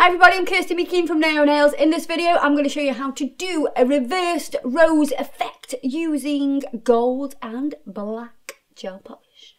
Hi everybody, I'm Kirsty Meakin from Naio Nails. In this video, I'm going to show you how to do a reversed rose effect using gold and black gel polish.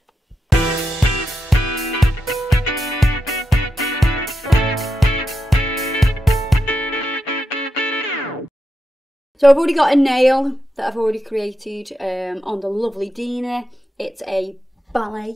So I've already got a nail that I've already created um, on the lovely Dina. It's a ballet,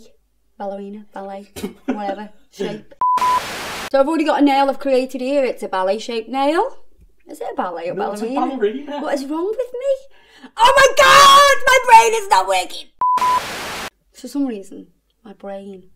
ballerina, ballet, whatever shape. So I've already got a nail I've created here. It's a ballet shaped nail. Is it a ballet or No, it's a ballerina? ballerina. What is wrong with me? Oh my god! My brain is not working! For some reason, my brain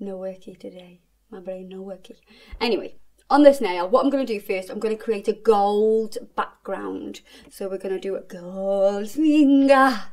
no worky today. My brain no worky. Anyway, on this nail, what I'm going to do first, I'm going to create a gold background. So we're going to do a gold finger.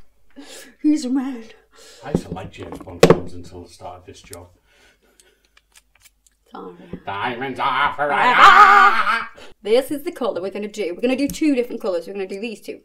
Who's a man? I used to like James Bond films until I started this job. Diamonds are forever. This is the colour we're going to do. We're going to do two different colours. We're going to do these two.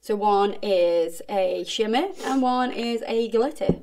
So one is a shimmer and one is a glitter.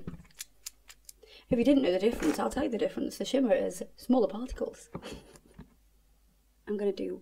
If you didn't know the difference, I'll tell you the difference. The shimmer is smaller particles. I'm going to do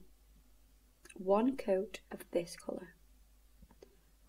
one coat of this colour.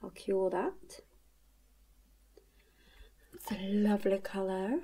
I'll cure that. It's a lovely colour.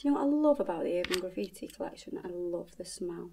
Do you know what I love about the Urban Graffiti collection? I love the smell.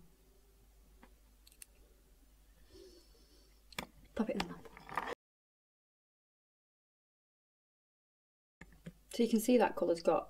Pop it in the mouth. So you can see that colour's got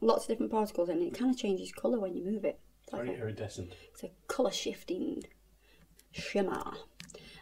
lots of different particles in it. It kind of changes colour when you move it. It's like Very a- iridescent. it's a colour shifting shimmer.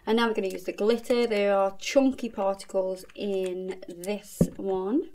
And now we're going to use the glitter. There are chunky particles in this one.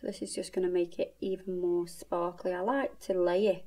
So this is just going to make it even more sparkly. I like to layer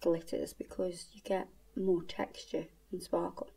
glitters because you get more texture and sparkle.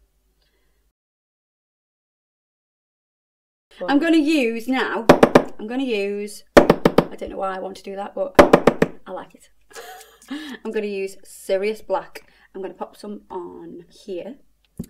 I'm going to use now, I'm going to use, I don't know why I want to do that, but I like it. I'm going to use Serious Black. I'm going to pop some on here.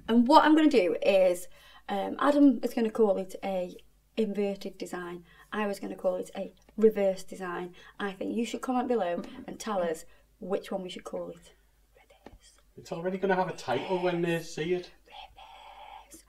And what I'm going to do is, um, Adam is going to call it a inverted design. I was going to call it a reverse design. I think you should comment below and tell us which one we should call it. Reverse. It's already going to have a title when they see it.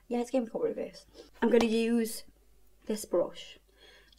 Yeah, it's going to be called reverse. I'm going to use this brush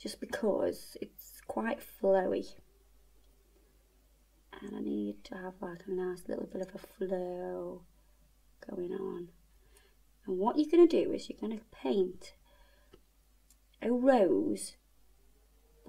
just because it's quite flowy. And I need to have like a nice little bit of a flow going on. And what you're going to do is you're going to paint a rose,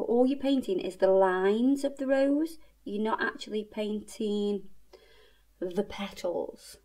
but all you're painting is the lines of the rose. You're not actually painting the petals.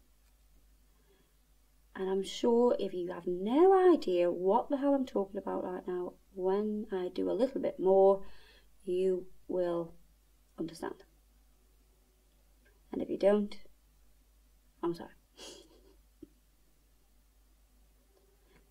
And I'm sure if you have no idea what the hell I'm talking about right now, when I do a little bit more, you will understand. And if you don't, I'm sorry.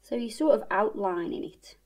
so you're sort of outlining it.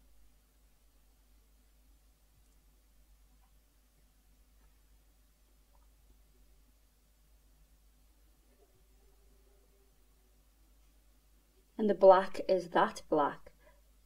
And the black is that black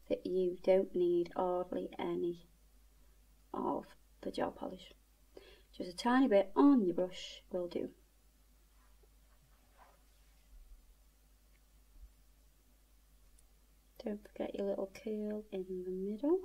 that you don't need hardly any of the gel polish. Just a tiny bit on your brush will do. Don't forget your little curl in the middle.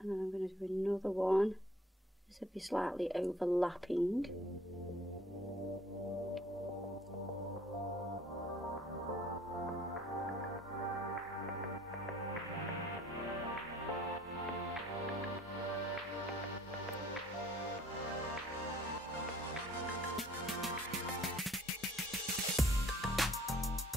And then I'm going to do another one. This will be slightly overlapping.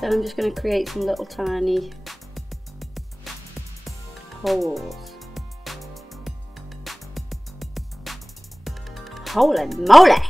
Then I'm just going to create some little tiny holes. Holy moly!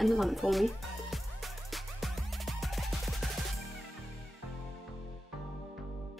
In the lamp for me.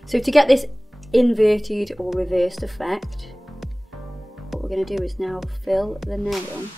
So to get this inverted or reversed effect, what we're going to do is now fill the nail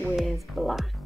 with black.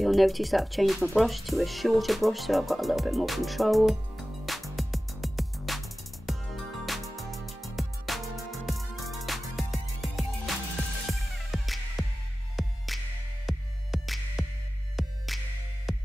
You'll notice that I've changed my brush to a shorter brush so I've got a little bit more control.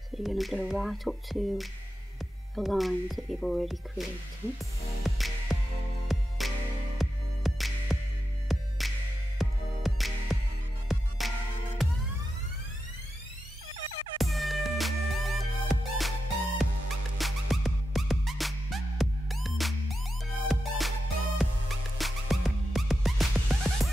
So you're going to go right up to the lines that you've already created.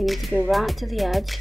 You need to go right to the edge.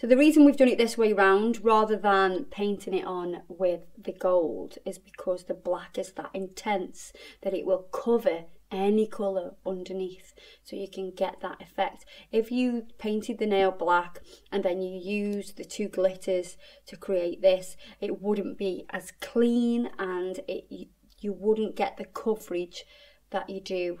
So the reason we've done it this way round rather than painting it on with the gold is because the black is that intense that it will cover any colour underneath so you can get that effect. If you painted the nail black and then you used the two glitters to create this, it wouldn't be as clean and it, you, you wouldn't get the coverage that you do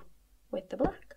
with the black.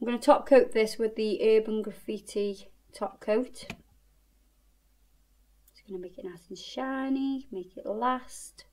I'm going to top coat this with the Urban Graffiti top coat. It's going to make it nice and shiny, make it last.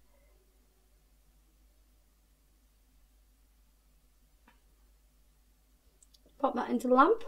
Pop that into the lamp.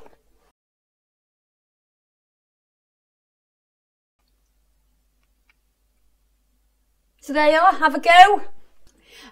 So there you are, have a go.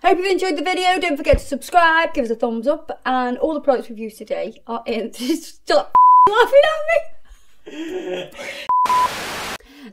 Hope you've enjoyed the video. Don't forget to subscribe, give us a thumbs up, and all the products we've used today are in. Still laughing at me.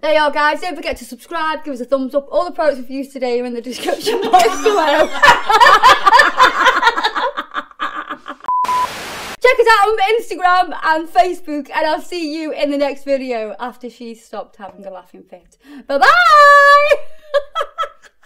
There you are, guys. Don't forget to subscribe, give us a thumbs up. All the products we've used today are in the description box below. Check us out on Instagram and Facebook, and I'll see you in the next video after she's stopped having a laughing fit. Bye bye!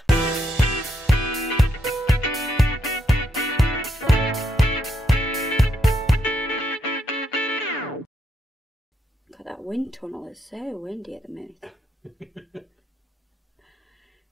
God, that wind tunnel is so windy at the minute.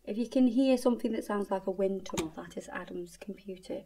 if you can hear something that sounds like a wind tunnel, that is Adam's computer.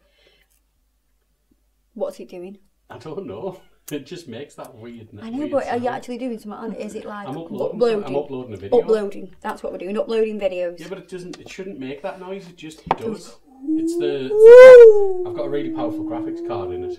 What's it doing? I don't know. It just makes that weird. I know, weird but are you actually doing something on it? Is it like I'm uploading. uploading? I'm uploading a video. Uploading. That's what we're doing. Uploading videos. Yeah, but it doesn't. It shouldn't make that noise. It just does. It's the. Woo! I've got a really powerful graphics card in it,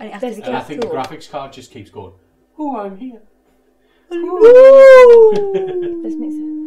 And it has to and I think the graphics card just keeps going. Oh, I'm here. Woo! This makes it.